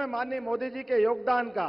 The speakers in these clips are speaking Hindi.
में माननीय मोदी जी के योगदान का।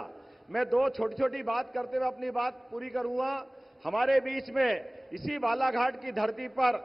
मैं दो छोटी छोटी बात करते हुए अपनी बात पूरी करूँगा। हमारे बीच में इसी बालाघाट की धरती पर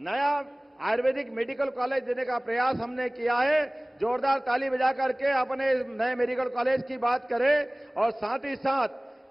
नया आयुर्वेदिक मेडिकल कॉलेज देने का प्रयास हमने किया है। जोरदार ताली बजा करके अपने नए मेडिकल कॉलेज की बात करें और साथ ही साथ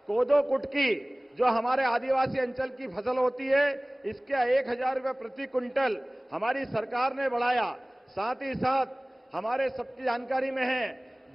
कोदो कुटकी जो हमारे आदिवासी अंचल की फ़सल होती है, इसके एक हज़ार रुपये प्रति क्विंटल हमारी सरकार ने बढ़ाया। साथ ही साथ हमारे सबकी जानकारी में है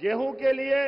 गेहूँ के लिए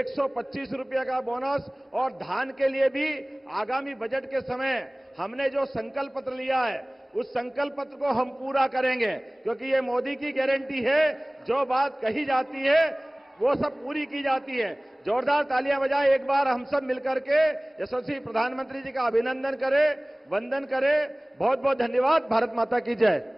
125 रुपये का बोनस और धान के लिए भी आगामी बजट के समय हमने जो संकल्प पत्र लिया है, उस संकल्प पत्र को हम पूरा करेंगे, क्योंकि ये मोदी की गारंटी है, जो बात कही जाती है, वो सब पूरी की जाती है। जोरदार तालियाँ बजाएँ, एक बार हम सब मिलकर के यशस्वी प्रधानमंत्री जी का अभिनंदन करें, वंदन करें। बहुत बहुत धन्यवाद, भारत माता की जय।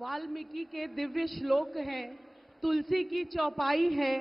वाल्मीकि के दिव्य श्लोक हैं, तुलसी की चौपाई है,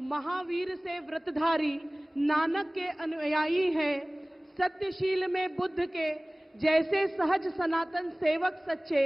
महावीर से व्रतधारी नानक के अनुयायी हैं, सत्यशील में बुद्ध के जैसे सहज सनातन सेवक सच्चे,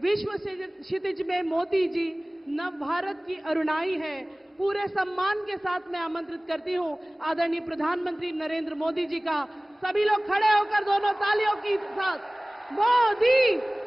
विश्व क्षितिज में मोदी जी, नव भारत की अरुणाई है। पूरे सम्मान के साथ मैं आमंत्रित करती हूँ आदरणीय प्रधानमंत्री नरेंद्र मोदी जी का। सभी लोग खड़े होकर दोनों तालियों के साथ। मोदी!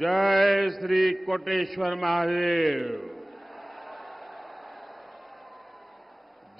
जय श्री कोटेश्वर महादेव।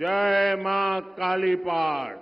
जय माँ कालीपाट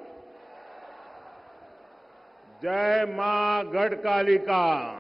जय माँ गढ़कालिका।